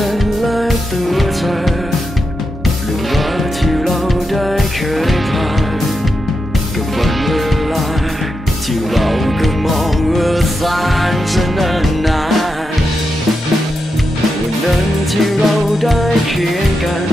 ฉันและตัวเธอเรื่องราวที่เราได้เคยผ่านกับวันเวลา ที่เราก็มองว่าสานจะนานนานวันนั้นที่เราได้เคียงกัน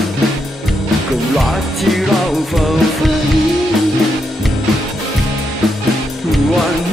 กับรักที่เราเฝ้าฝันวัน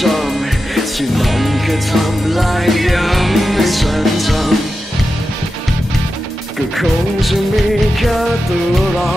ทรงจำที่มันก็ทำลายย้ำให้ฉันจำก็คงจะมีแค่ตัวเรา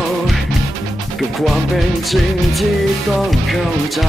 กับความเป็นจริงที่ต้องเข้าใจ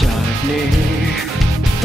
จากนี้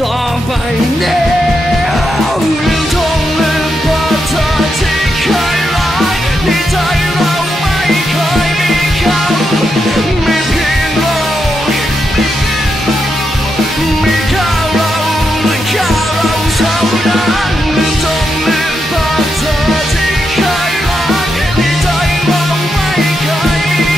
ต่อไปเนี้ลื นั้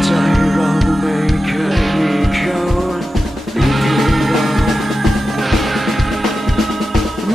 ในใจเราไม่เคยมีเขามีเพียงเรา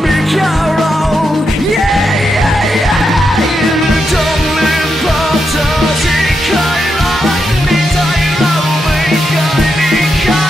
มีแค่เรา yeah, yeah, yeah ลืมจงลืมเพราะเธอที่เคยรักในใจเราไม่เคยมีเขา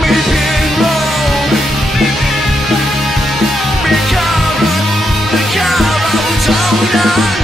มีเพียงเรามีแค่เราและแค่เราเท่านั้น